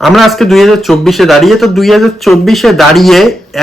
আমরা আজকে দুই হাজার চব্বিশে দাঁড়িয়ে, তো দুই হাজার চব্বিশে দাঁড়িয়ে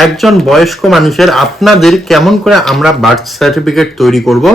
একজন বয়স্ক মানুষের আপনাদের কেমন করে আমরা বার্থ সার্টিফিকেট তৈরি করব?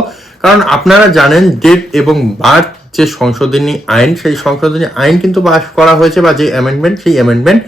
কারণ আপনারা জানেন ডেট এবং বার্থ যে সংশোধনী আইন, সেই সংশোধনী আইন কিন্তু পাশ করা হয়েছে বা যে অ্যামেন্ডমেন্ট সেই অ্যামেন্ডমেন্ট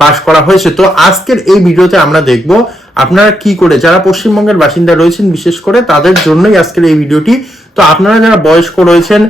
পাশ করা হয়েছে। তো আজকের এই ভিডিওতে আমরা দেখব আপনারা কি করে, যারা পশ্চিমবঙ্গের বাসিন্দা রয়েছেন বিশেষ করে, তাদের জন্যই আজকের এই ভিডিওটি। তো আপনারা যারা বয়স্ক রয়েছেন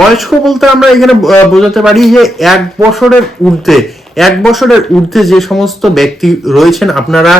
বয়স্ক বলতে আমরা এখানে বোঝাতে পারি যে এক বছরের ঊর্ধ্বে, এক বছরের ঊর্ধ্বে যে সমস্ত ব্যক্তি রয়েছেন, আপনারা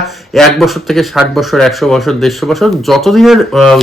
এক বছর থেকে ষাট বছর, একশো বছর, দেড়শো বছর, যতদিনের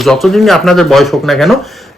যতদিনই আপনাদের বয়স হোক না কেন,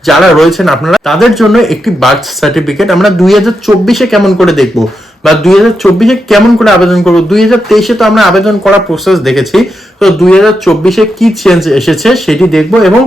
যারা রয়েছেন আপনারা, তাদের জন্য একটি বার্থ সার্টিফিকেট আমরা দুই হাজার চব্বিশে কেমন করে দেখব? বা দুই হাজার চব্বিশে কেমন করে আবেদন করব? দুই হাজার তেইশে তো আমরা আবেদন করার প্রসেস দেখেছি। তো দুই হাজার চব্বিশে কি চেঞ্জ এসেছে সেটি দেখব এবং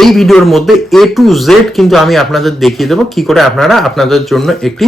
এই ভিডিওর মধ্যে এ টু জেড কিন্তু আমি আপনাদের দেখিয়ে দেবো কি করে আপনারা আপনাদের জন্য একটি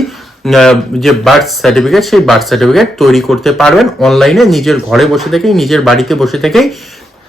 যে বার্থ সার্টিফিকেট সেই বার্থ সার্টিফিকেট তৈরি করতে পারবেন অনলাইনে নিজের ঘরে বসে থেকেই, নিজের বাড়িতে বসে থেকেই।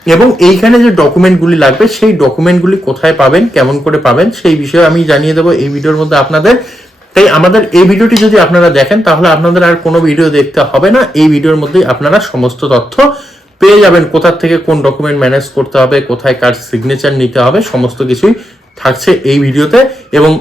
এবং এইখানে যে ডকুমেন্টগুলি লাগবে, সেই ডকুমেন্টগুলি কোথায় পাবেন, কেমন করে পাবেন, সেই বিষয়ে আমি জানিয়ে দেবো এই ভিডিওর মধ্যে আপনাদের। তাই আমাদের এই ভিডিওটি যদি আপনারা দেখেন, তাহলে আপনাদের আর কোনো ভিডিও দেখতে হবে না। এই ভিডিওর মধ্যেই আপনারা সমস্ত তথ্য পেয়ে যাবেন। কোথা থেকে কোন ডকুমেন্ট ম্যানেজ করতে হবে, কোথায় কার সিগনেচার নিতে হবে, সমস্ত কিছুই থাকছে এই ভিডিওতে। এবং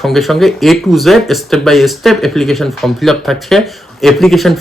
সঙ্গে সঙ্গে A to Z step by step application form fill up থাকছে। অ্যাপ্লিকেশন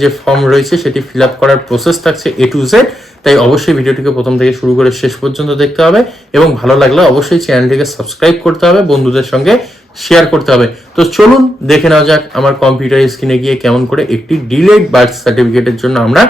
যে ফর্ম রয়েছে, সেটি ফিল আপ করার প্রসেস থাকছে এ টু জেড তাই অবশ্যই ভিডিওটিকে প্রথম থেকে শুরু করে শেষ পর্যন্ত দেখতে হবে। এবং ভালো লাগলে অবশ্যই চ্যানেলটিকে সাবস্ক্রাইব করতে হবে। বন্ধুদের সঙ্গে শেয়ার করতে হবে। তো চলুন দেখে নেওয়া যাক আমার কম্পিউটার স্ক্রিনে গিয়ে কেমন করে একটি ডিলেড বার্থ সার্টিফিকেটের জন্য আমরা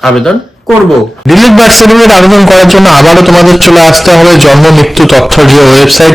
আবেদন করব। ডিলিট বার্থ সার্টিফিকেট আবেদন করার জন্য আবারও তোমাদের চলে আসতে হবে জন্ম, মৃত্যু তথ্য যে ওয়েবসাইট,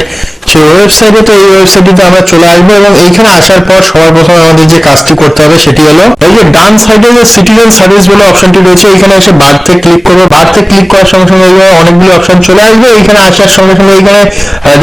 সেই ওয়েবসাইটে তো এই ওয়েবসাইটে আমরা চলে আসব এবং এইখানে আসার পর সবার প্রথমে আমাদের যে কাজটি করতে হবে সেটি হলো, এই যে ডান সাইডে যে সিটিজেন সার্ভিস বলে অপশনটি রয়েছে এখানে এসে বার্থে ক্লিক করব। বার্থে ক্লিক করার সঙ্গে সঙ্গে এইভাবে অনেকগুলো অপশন চলে আসবে। এখানে আসার সঙ্গে সঙ্গে এখানে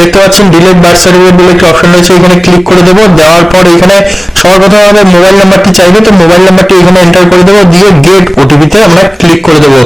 দেখতে পাচ্ছেন ডিলেট বার্থ সার্টিফিকেট বলে একটি অপশন রয়েছে এখানে ক্লিক করে দেবো। দেওয়ার পর এখানে সবার প্রথমে আমাদের মোবাইল নাম্বারটি চাইবে, তো মোবাইল নাম্বারটি এখানে এন্টার করে দেবো। দিয়ে গেট ওটিপিতে আমরা ক্লিক করে দেবো।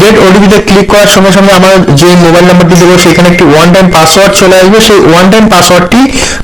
গেট ওটিপিতে ক্লিক করার সঙ্গে সঙ্গে আমরা যে মোবাইল নাম্বারটি দেবো, সেখানে একটি ওয়ান টাইম পাসওয়ার্ড চলে আসবে। সেই ওয়ান টাইম পাসওয়ার্ডটি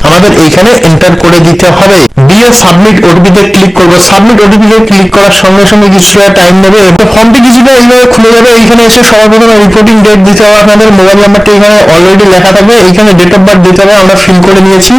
আমাদের এইখানে এন্টার করে দিতে হবে। দিয়ে সাবমিট ওটিপিতে ক্লিক করব। সাবমিট ওটিপিতে ক্লিক করার সঙ্গে সঙ্গে কিছুটা টাইম নেবে এবং ফর্মটি কিছুটা এইভাবে খুলে যাবে। এইখানে এসে সবার প্রথমে রিপোর্টিং ডেট দিতে হবে আপনাদের। মোবাইল নাম্বারটি এখানে অলরেডি লেখা থাকবে। এইখানে ডেট অফ বার্থ দিতে হবে, আমরা ফিল করে নিয়েছি।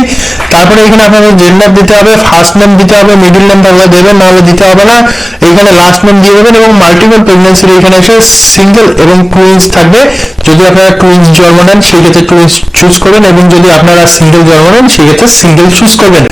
তারপরে এখানে আপনাদের জেন্ডার দিতে হবে ফার্স্ট নেম দিতে হবে মিডিল নেম তাহলে দেবেন, নাহলে দিতে হবে না। এইখানে লাস্ট নেম দিয়ে দেবেন এবং মাল্টিপল প্রেগনেন্সির এখানে এসে সিঙ্গেল এবং টুইন্স থাকবে। যদি আপনারা টুইন্স জন্ম নেন, সেই ক্ষেত্রে টুইন্স চুজ করবেন এবং যদি আপনারা সিঙ্গেল জন্ম নেন, সেই ক্ষেত্রে সিঙ্গেল চুজ করবেন।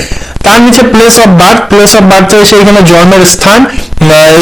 তার নিচে place of birth place of birth এসে এখানে জন্মের স্থান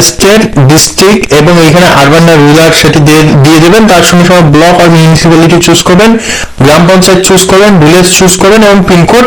স্টেট ডিস্ট্রিক্ট এবং এখানে আরবান না সেটি দিয়ে দেবেন। তার সঙ্গে সঙ্গে ব্লক আর মিউনিসিপ্যালিটি চুজ করবেন, গ্রাম পঞ্চায়েত চুজ করবেন ভিলেজ চুজ করবেন এবং পিনকোড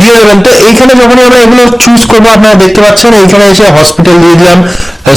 দিয়ে দেবেন। তো এইখানে যখনই আমরা এগুলো চুজ করব, আপনারা দেখতে পাচ্ছেন, এইখানে এসে হসপিটাল দিয়ে দিলাম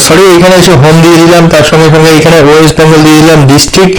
সরি এখানে এসে হোম দিয়ে দিলাম, তার সঙ্গে সঙ্গে এখানে ওয়েস্ট বেঙ্গল দিয়ে দিলাম ডিস্ট্রিক্ট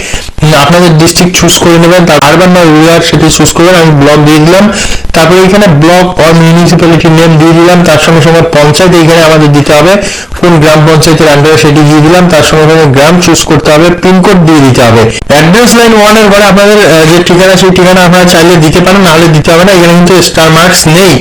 আপনাদের ডিস্ট্রিক্ট চুজ করে নেবেন, তার আরবান না রুরাল সেটি চুজ করবেন, আমি ব্লক দিয়ে দিলাম। তারপরে এখানে ব্লক অর মিউনিসিপ্যালিটি নেম দিয়ে দিলাম, তার সঙ্গে সঙ্গে পঞ্চায়েত এখানে আমাদের দিতে হবে। কোন গ্রাম পঞ্চায়েতের আন্ডারে সেটি দিয়ে দিলাম, তার সঙ্গে সঙ্গে গ্রাম চুজ করতে হবে পিনকোড দিয়ে দিতে হবে। অ্যাড্রেস লাইন ওয়ানের ঘরে আপনাদের যে ঠিকানা, সেই ঠিকানা আপনারা চাইলে দিতে পারেন নাহলে দিতে হবে না, এখানে কিন্তু স্টার মার্কস নেই।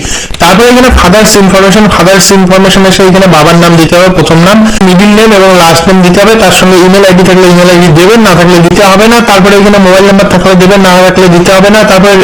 তারপরে এখানে ফাদার্স ইনফরমেশন ফাদার্স ইনফরমেশন এসে এখানে বাবার নাম দিতে হবে, প্রথম নাম মিডিল নেম এবং লাস্ট নেম দিতে হবে, তার সঙ্গে ইমেল আইডি থাকলে ইমেল আইডি দেবেন, না থাকলে দিতে হবে। না, তারপরে এখানে মোবাইল নাম্বার থাকলে দেবেন, না রাখলে দিতে হবে না। তারপরে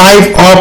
type of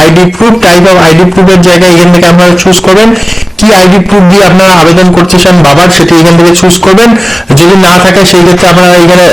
ID proof type of ID প্রুফের জায়গায় এখান থেকে আপনারা চুজ করবেন। কি আইডি প্রুফ দিয়ে আপনারা আবেদন করতে চান বাবার, সেটি এখান থেকে চুজ করবেন। যদি না থাকে, সেই ক্ষেত্রে আপনারা এখানে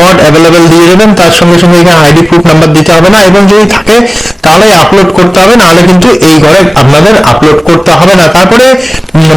নট অ্যাভেলেবেল দিয়ে দেবেন, তার সঙ্গে সঙ্গে এখানে আইডি প্রুফ নাম্বার দিতে হবে না, এবং যদি থাকে, তাহলে আপলোড করতে হবে, নাহলে কিন্তু এই ঘরে আপনাদের আপলোড করতে হবে না। তারপরে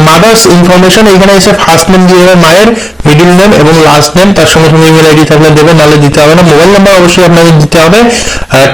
মাদার্স ইনফরমেশন এখানে এসে ফার্স্ট নেম দিয়ে মায়ের মিডিল নেম এবং লাস্ট নেম তার সঙ্গে সঙ্গে ইমেল আইডি থাকলে দেবেন, নাহলে দিতে হবে না। মোবাইল নাম্বার অবশ্যই আপনাদের দিতে হবে।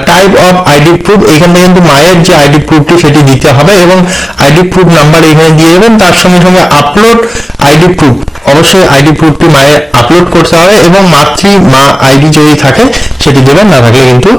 টাইপ অফ আইডি প্রুফ এখান কিন্তু মায়ের যে আইডি প্রুফটি সেটি দিতে হবে, এবং আইডি প্রুফ নাম্বার এখানে দিয়ে দেবেন, তার সঙ্গে সঙ্গে আপলোড আইডি প্রুফ অবশ্যই আইডি প্রুফটি মায়ের আপলোড করতে হবে, এবং মাতৃ মা আইডি যদি থাকে সেটি দেবেন, না থাকলে কিন্তু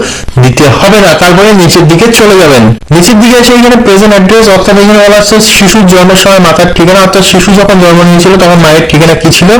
দিতে হবে না। তারপরে নিচের দিকে চলে যাবেন। নিচের দিকে এসে এখানে প্রেজেন্ট অ্যাড্রেস অর্থাৎ এখানে বলা হচ্ছে শিশুর জন্মের সময় মাতার ঠিকানা, অর্থাৎ শিশু যখন জন্ম নিয়েছিল, তখন মায়ের ঠিকানা কি ছিল?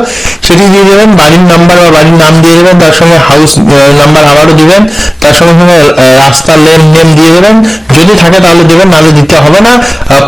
সেটি দিয়ে দেবেন, বাড়ির নাম্বার বা বাড়ির নাম দিয়ে দেবেন, তার সঙ্গে হাউস নাম্বার আবারও দিবেন, তার সঙ্গে সঙ্গে রাস্তা লেন নেম দিয়ে দেবেন। যদি থাকে তাহলে দেবেন, নাহলে দিতে হবে না।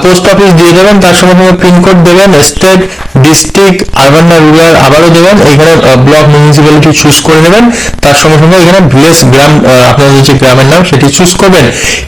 পোস্ট অফিস দিয়ে দেবেন, তার সঙ্গে সঙ্গে পিনকোড দেবেন স্টেট ডিস্ট্রিক্ট আরবান না রুরাল আবারও দেবেন। এখানে ব্লক মিউনিসিপ্যালিটি চুজ করে নেবেন। তার সঙ্গে সঙ্গে এখানে ভিলেজ গ্রাম আপনাদের যে গ্রামের নাম সেটি চুজ করবেন।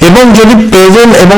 এবং যদি এবং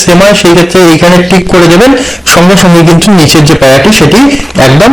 সেম হয়, সেই ক্ষেত্রে এখানে টিক করে দেবেন। সঙ্গে সঙ্গে কিন্তু নিচের যে প্যারাটি সেটি একদম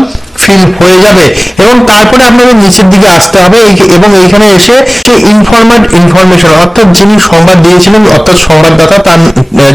ফিল হয়ে যাবে এবং তারপরে আপনাদের নিচের দিকে আসতে হবে এবং এইখানে এসে ইনফরমেট ইনফরমেশন অর্থাৎ যিনি সংবাদ দিয়েছিলেন, অর্থাৎ সংবাদদাতা, তার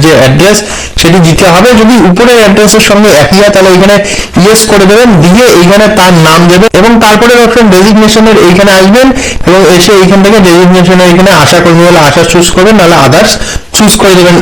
যে অ্যাড্রেস সেটি দিতে হবে। যদি উপরের অ্যাড্রেসের সঙ্গে একই হয়, তাহলে এখানে ইয়েস করে দেবেন, দিয়ে এইখানে তার নাম দেবেন এবং তারপরে অপশন ডেজিগনেশনের এইখানে আসবেন এবং এসে এইখান থেকে ডেজিগনেশনের এখানে আশা কর্মী হলে আশা চুজ করবেন, নাহলে আদার্স চুজ করে দেবেন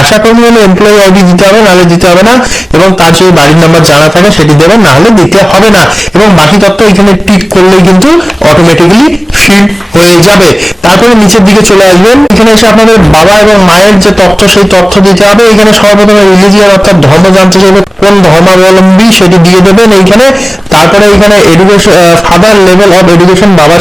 আশা কর্মী হলে এমপ্লয়ি আইডি দিতে হবে, নাহলে দিতে হবে না, এবং তার যদি বাড়ির নাম্বার জানা থাকে, সেটি দেবেন, নাহলে দিতে হবে না। এবং বাকি তথ্য এখানে টিক করলেই কিন্তু অটোমেটিক্যালি ফিল হয়ে যাবে, তারপরে নিচের দিকে চলে আসবেন। এখানে এসে আপনাদের বাবা এবং মায়ের যে তথ্য, সেই তথ্য দিতে হবে। এখানে সর্বপ্রথমে রিলিজিয়ান অর্থাৎ ধর্ম জানতে চাইবে কোন ধর্মাবলম্বী সেটি দিয়ে দেবেন এইখানে। তারপরে এখানে education father level of education বাবার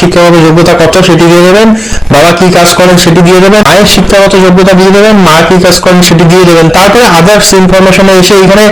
শিক্ষাগত যোগ্যতা কত সেটি দিয়ে দেবেন। বাবা কি কাজ করেন সেটি দিয়ে দেবেন। মায়ের শিক্ষাগত যোগ্যতা দিয়ে দেবেন। মা কি কাজ করেন সেটি দিয়ে দেবেন। তারপরে আদার্স ইনফরমেশনে এসে এখানে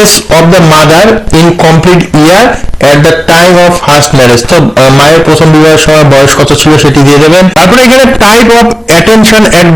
age of the mother in complete year at the time of first marriage তো মায়ের প্রথম বিবাহের সময় বয়স কত ছিল সেটি দিয়ে দেবেন। তারপরে এখানে type of attention at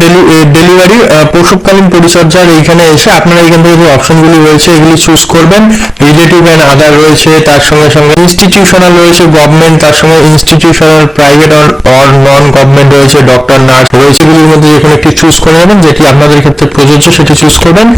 delivery প্রসবকালীন পরিচর্যার এইখানে এসে আপনারা এখান থেকে যে অপশনগুলি রয়েছে এগুলি চুজ করবেন। রিলেটিভ অ্যান্ড আদার রয়েছে, তার সঙ্গে সঙ্গে ইনস্টিটিউশনাল রয়েছে গভর্নমেন্ট তার সঙ্গে institutional private or non government রয়েছে ডক্টর নার্স রয়েছে, এগুলির মধ্যে কোনো একটি চুজ করে নেবেন, যেটি আপনাদের ক্ষেত্রে প্রযোজ্য সেটি চুজ করবেন।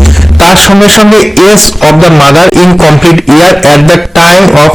তার সঙ্গে সঙ্গে age of the mother in complete year at the time of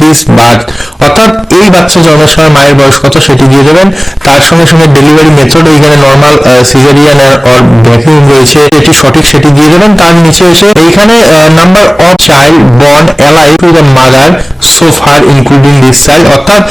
this birth অর্থাৎ এই বাচ্চা জন্মের সময় মায়ের বয়স কত সেটি দিয়ে দেবেন। তার সঙ্গে সঙ্গে ডেলিভারি মেথড এইখানে নর্মাল সিজারিয়ান অর ভ্যাকিউম রয়েছে এটি সঠিক সেটি দিয়ে দেবেন। তার নিচে এসে এইখানে number of child born alive to the mother so far including this child অর্থাৎ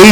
এই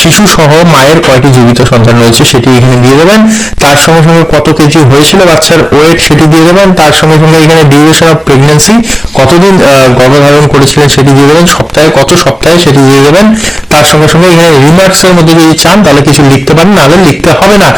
শিশু সহ মায়ের কয়টি জীবিত সন্তান রয়েছে সেটি এখানে দিয়ে দেবেন। তার সঙ্গে সঙ্গে কত কেজি হয়েছিল বাচ্চার ওয়েট সেটি দিয়ে দেবেন। তার সঙ্গে সঙ্গে এখানে ডিউরেশন অফ প্রেগনেন্সি কতদিন গর্ভধারণ করেছিলেন সেটি দিয়ে দেবেন। সপ্তাহে, কত সপ্তাহে সেটি দিয়ে দেবেন। তার সঙ্গে সঙ্গে এখানে রিমার্কস এর মধ্যে যদি চান, তাহলে কিছু লিখতে পারেন, নাহলে লিখতে হবে না।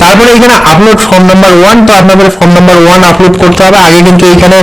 তারপরে এখানে আপলোড ফর্ম নাম্বার ওয়ান তো আপনাদের ফর্ম নাম্বার ওয়ান আপলোড করতে হবে। আগে কিন্তু এখানে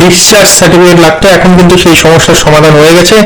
ডিসচার্জ সার্টিফিকেট লাগতো, এখন কিন্তু সেই সমস্যার সমাধান হয়ে গেছে।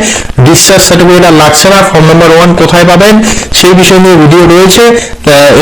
ডিসচার্জ সার্টিফিকেট আর লাগছে না ফর্ম নাম্বার ওয়ান কোথায় পাবেন, সেই বিষয় নিয়ে ভিডিও রয়েছে।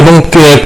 এবং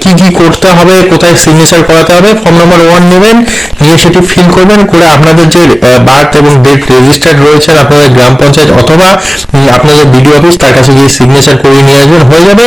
কি কি করতে হবে, কোথায় সিগনেচার করাতে হবে ফর্ম নাম্বার ওয়ান নেবেন, নিয়ে সেটি ফিল করবেন, করে আপনাদের যে বার্থ এবং ডেট রেজিস্টার্ড রয়েছে, আপনাদের গ্রাম পঞ্চায়েত অথবা উম, আপনাদের বিডিও অফিস তার কাছে গিয়ে সিগনেচার করিয়ে নিয়ে আসবেন হয়ে যাবে।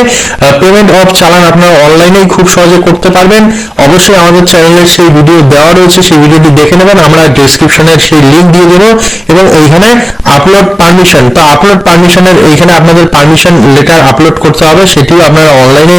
পেমেন্ট অফ চালান আপনারা অনলাইনেই খুব সহজে করতে পারবেন। অবশ্যই আমাদের চ্যানেলের সেই ভিডিও দেওয়া রয়েছে সেই ভিডিওটি দেখে নেবেন আমরা ডেসক্রিপশনের সেই লিঙ্ক দিয়ে দেবো এবং এইখানে আপলোড পারমিশন তো আপলোড পারমিশনের এইখানে আপনাদের পারমিশন লেটার আপলোড করতে হবে সেটিও আপনারা অনলাইনে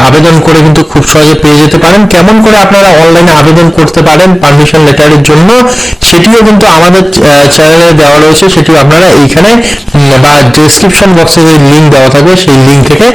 আবেদন করে কিন্তু খুব সহজে পেয়ে যেতে পারেন। কেমন করে আপনারা অনলাইনে আবেদন করতে পারেন পারমিশন লেটারের জন্য সেটিও কিন্তু আমাদের চ্যানেলে দেওয়া রয়েছে সেটিও আপনারা এইখানে উম, বা ডেসক্রিপশন বক্সে যে লিঙ্ক দেওয়া থাকবে সেই লিঙ্ক থেকে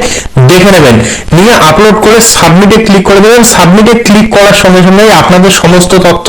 দেখে নেবেন। নিয়ে আপলোড করে সাবমিটে ক্লিক করে দেবেন। সাবমিটে ক্লিক করার সঙ্গে সঙ্গে আপনাদের সমস্ত তথ্য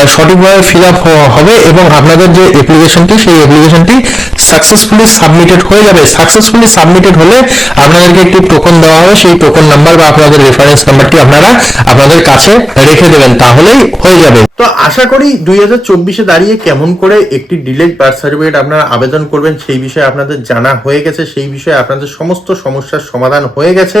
সঠিকভাবে ফিল আপ হবে এবং আপনাদের যে অ্যাপ্লিকেশনটি সেই অ্যাপ্লিকেশনটি সাকসেসফুলি সাবমিটেড হয়ে যাবে। সাকসেসফুলি সাবমিটেড হলে আপনাদেরকে একটি টোকন দেওয়া হবে। সেই টোকন নাম্বার বা আপনাদের রেফারেন্স নাম্বারটি আপনারা আপনাদের কাছে রেখে দেবেন। তাহলেই হয়ে যাবে। তো আশা করি দুই হাজার চব্বিশে দাঁড়িয়ে কেমন করে একটি ডিলেট বার্থ সার্টিফিকেট আপনারা আবেদন করবেন সেই বিষয়ে আপনাদের জানা হয়ে গেছে, সেই বিষয়ে আপনাদের সমস্ত সমস্যার সমাধান হয়ে গেছে।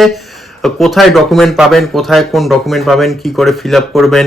কোথায় ডকুমেন্ট পাবেন, কোথায় কোন ডকুমেন্ট পাবেন, কি করে ফিল আপ করবেন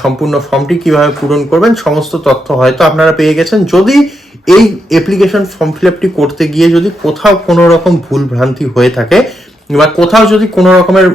সম্পূর্ণ ফর্মটি কীভাবে পূরণ করবেন, সমস্ত তথ্য হয়তো আপনারা পেয়ে গেছেন। যদি এই অ্যাপ্লিকেশন ফর্ম ফিল আপটি করতে গিয়ে যদি কোথাও কোনো রকম ভুল ভ্রান্তি হয়ে থাকে বা কোথাও যদি কোনো রকমের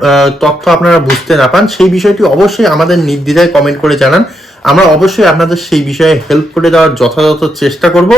তথ্য আপনারা বুঝতে না পান, সেই বিষয়টি অবশ্যই আমাদের নির্দ্বিধায় কমেন্ট করে জানান। আমরা অবশ্যই আপনাদের সেই বিষয়ে হেল্প করে দেওয়ার যথাযথ চেষ্টা করব।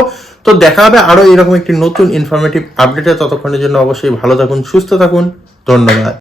তো দেখা হবে আরও এরকম একটি নতুন ইনফরমেটিভ আপডেটে ততক্ষণের জন্য অবশ্যই ভালো থাকুন, সুস্থ থাকুন। ধন্যবাদ।